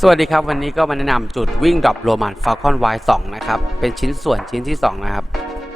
สวัสดีครับ วันนี้ก็มาแนะนำจุดวิ่งดรอปโรมันฟ a ลคอน Y2 นะครับ เป็นชิ้นส่วนชิ้นที่ 2 นะครับ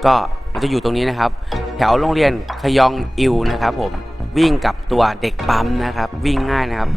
ก็มันจะอยู่ตรงนี้นะครับ แถวโรงเรียนขยองอิวนะครับผมวิ่งกับตัวเด็กปั๊มนะครับ วิ่งง่ายนะครับ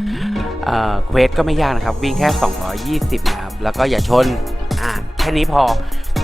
เอ่อเควสก็ไม่ยากนะครับ วิ่งแค่ 220 นะครับ แล้วก็อย่าชนอ่าแค่นี้พอ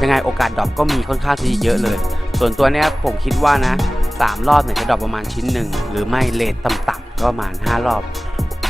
ยังไงโอกาสดรอปก็มีค่อนข้างที่จะเยอะเลย ส่วนตัวเนี้ยผมคิดว่านะสามรอบเนี่ยจะดรอปประมาณชิ้นหนึ่งหรือไม่เลทต่ำๆก็ประมาณ 5 รอบ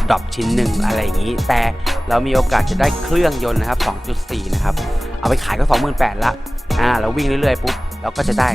ดรอปชิ้นหนึ่งอะไรอย่างนี้ แต่ เรามีโอกาสจะได้เครื่องยนต์นะครับ 2.4 นะครับ เอาไปขายก็ 28,000ละอ่าเราวิ่งเรื่อยๆปุ๊บเราก็จะได้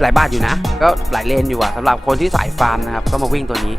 หลายบาทอยู่นะ ก็หลายเลนอยู่อะสำหรับคนที่สายฟาร์มนะครับ ก็มาวิ่งตัวนี้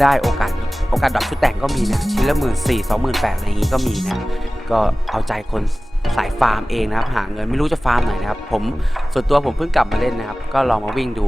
ได้โอกาสโอกาสดรอปชุดแต่งก็มีนะชิ้นละหมื่นสี่สองหมื่นแปดอะไรอย่างนี้ก็มีนะก็เอาใจคนสายฟาร์มเองนะครับ หาเงินไม่รู้จะฟาร์มไหนนะครับ ผมส่วนตัวผมเพิ่งกลับมาเล่นนะครับ ก็ลองมาวิ่งดู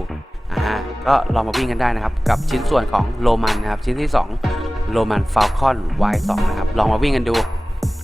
อ่าฮะก็ลองมาวิ่งกันได้นะครับ กับชิ้นส่วนของโรมันนะครับ ชิ้นที่ 2โรมันฟ a ลคอน Y2 นะครับ ลองมาวิ่งกันดู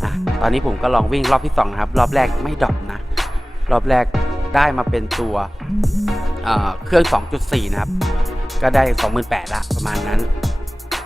อะตอนนี้ผมก็ลองวิ่งรอบที่2นะครับ รอบแรกไม่ดรอปนะ รอบแรกได้มาเป็นตัวเเครื่อง 2.4 นะครับ ก็ได้ 28,000ละประมาณนั้น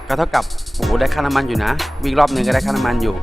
ก็เท่ากับโอ้โหได้ค่าน้ำมันอยู่นะ วิ่งรอบหนึงก็ได้ค่าน้ำมันอยู่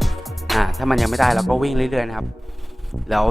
อ่าถ้ามันยังไม่ได้เราก็วิ่งเรื่อยๆนะครับ แล้ว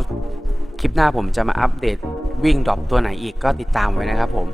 คลิปหน้าผมจะมาอัปเดตวิ่งดรอปตัวไหนอีกก็ติดตามไว้นะครับผม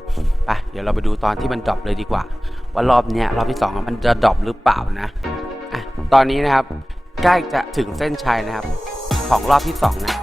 ไปเดี๋ยวเราไปดูตอนที่มันดรอปเลยดีกว่า ว่ารอบเนี้ยรอบที่สองมันจะดรอปหรือเปล่านะอะตอนนี้นะครับใกล้จะถึงเส้นชัยนะครับ ของรอบที่สองนะ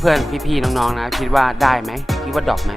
เพื่อนๆพี่ๆน้องๆนะ คิดว่าได้ไหมคิดว่าดรอปไหม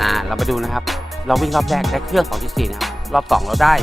อ่าเรามาดูนะครับ เราวิ่งรอบแรกได้เครื่อง2.4นะครับรอบ2เราได้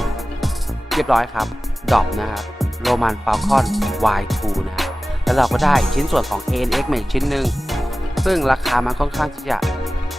เรียบร้อยครับดรอปนะครับโรมันฟ a ลคอน Y2 นะครับ แล้วเราก็ได้ชิ้นส่วนของ ANX มาอีกชิ้นหนึ่งซึ่งราคามันค่อนข้างที่จะ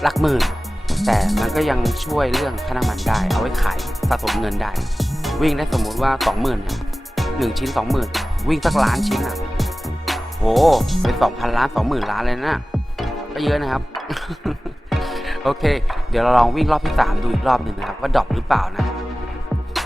หลักหมื่น แต่มันก็ยังช่วยเรื่องค่าน้ำมันได้ เอาไว้ขายสะสมเงินได้ วิ่งได้สมมุติว่า 20,000เนี่ยหนึ่งชิ้น 20,000 วิ่งสักล้านชิ้นอะโหเป็น 2,000 ล้าน 20,000 ล้านเลยนะ ก็เยอะนะครับ โอเค เดี๋ยวเราลองวิ่งรอบที่ 3 ดูอีกรอบหนึ่งนะครับ ว่าดรอปหรือเปล่านะ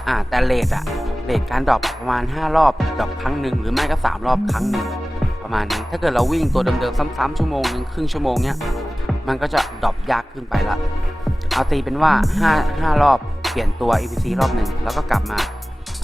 อ่าแต่เลทอะเลทการดรอปประมาณ 5 รอบดรอปครั้งหนึ่งหรือไม่ก็ 3 รอบครั้งหนึ่ง ประมาณนี้ ถ้าเกิดเราวิ่งตัวเดิมๆซ้ำๆชั่วโมงหนึงครึ่งชั่วโมงเนี้ย มันก็จะดรอปยากขึ้นไปละ เอาตีเป็นว่า5 5รอบเปลี่ยนตัว EPC รอบหนึ่งแล้วก็กลับมา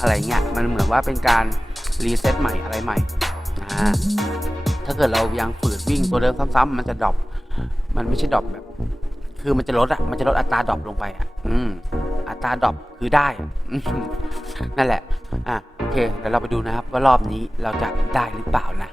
อะไรเงี้ย มันเหมือนว่าเป็นการรีเซ็ตใหม่อะไรใหม่อ่าถ้าเกิดเรายังฝืนวิ่งตัวเดิมซ้ำๆมันจะดรอป มันไม่ใช่ดรอปแบบ คือมันจะลดอะมันจะลดอัตราดรอปลงไปอะอืมอัตราดรอปคือได้ นั่นแหละ อะ โอเค เดี๋ยวเราไปดูนะครับว่ารอบนี้เราจะได้หรือเปล่านะ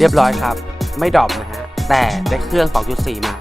เรียบร้อยครับ ไม่ดรอปนะฮะ แต่ได้เครื่อง 2.4 มา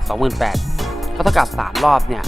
28,000ก็เท่ากับ 3 รอบเนี่ย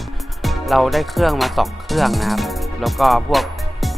เราได้เครื่องมา 2 เครื่องนะครับ แล้วก็พวก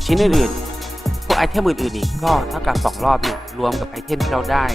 ชิ้นอื่นๆ พวกไอเทมอื่นๆอีกก็เท่ากับ 2 รอบเนี่ย รวมกับไอเทมที่เราได้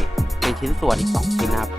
เป็นชิ้นส่วนอีก 2 ชิ้นนะครับ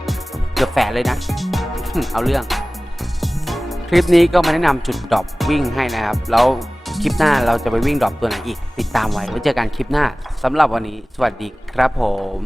เกือบแสนเลยนะ เอาเรื่อง คลิปนี้ก็มาแนะนำจุดดรอปวิ่งให้นะครับ แล้วคลิปหน้าเราจะไปวิ่งดรอปตัวไหนอีก ติดตามไว้ไว้เจอกันคลิปหน้าสำหรับวันนี้ สวัสดีครับผม